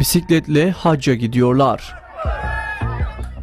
bisikletle hacca gidiyorlar.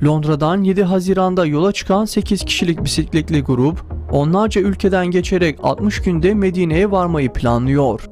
Londra'dan 7 Haziran'da yola çıkan 8 kişilik bisikletli grup, onlarca ülkeden geçerek 60 günde Medine'ye varmayı planlıyor.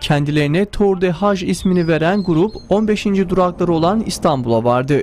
Kendilerine Tour de Hajj ismini veren grup 15. durakları olan İstanbul'a vardı.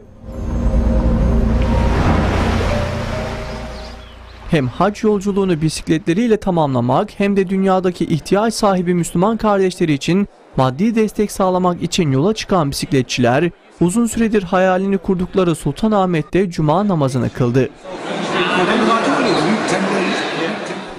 Hem hac yolculuğunu bisikletleriyle tamamlamak hem de dünyadaki ihtiyaç sahibi Müslüman kardeşleri için maddi destek sağlamak için yola çıkan bisikletçiler uzun süredir hayalini kurdukları Sultanahmet'te cuma namazını kıldı.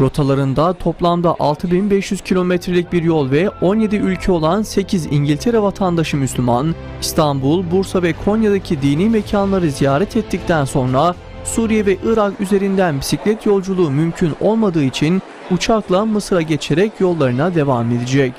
Rotalarında toplamda 6500 kilometrelik bir yol ve 17 ülke olan 8 İngiltere vatandaşı Müslüman, İstanbul, Bursa ve Konya'daki dini mekanları ziyaret ettikten sonra Suriye ve Irak üzerinden bisiklet yolculuğu mümkün olmadığı için uçakla Mısır'a geçerek yollarına devam edecek.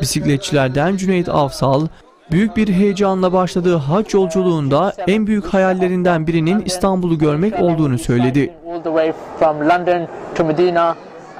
Bisikletçilerden Cüneyt Avsal, büyük bir heyecanla başladığı hac yolculuğunda en büyük hayallerinden birinin İstanbul'u görmek olduğunu söyledi.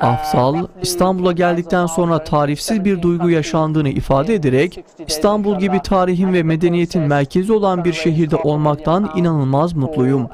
Afsal, İstanbul'a geldikten sonra tarifsiz bir duygu yaşandığını ifade ederek, İstanbul gibi tarihin ve medeniyetin merkezi olan bir şehirde olmaktan inanılmaz mutluyum.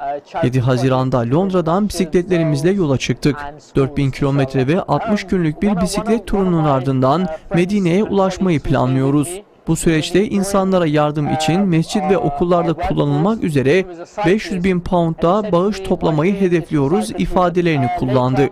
7 Haziran'da Londra'dan bisikletlerimizle yola çıktık. 4000 kilometre ve 60 günlük bir bisiklet turunun ardından Medine'ye ulaşmayı planlıyoruz. Bu süreçte insanlara yardım için mescit ve okullarda kullanılmak üzere 500 bin poundda bağış toplamayı hedefliyoruz ifadelerini kullandı.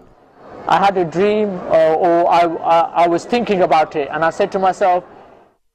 I had a dream, uh, or I, I, I was thinking about it, and I said to myself,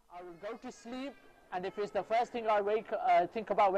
I will go to sleep, and if it's the first thing I wake, uh, think about.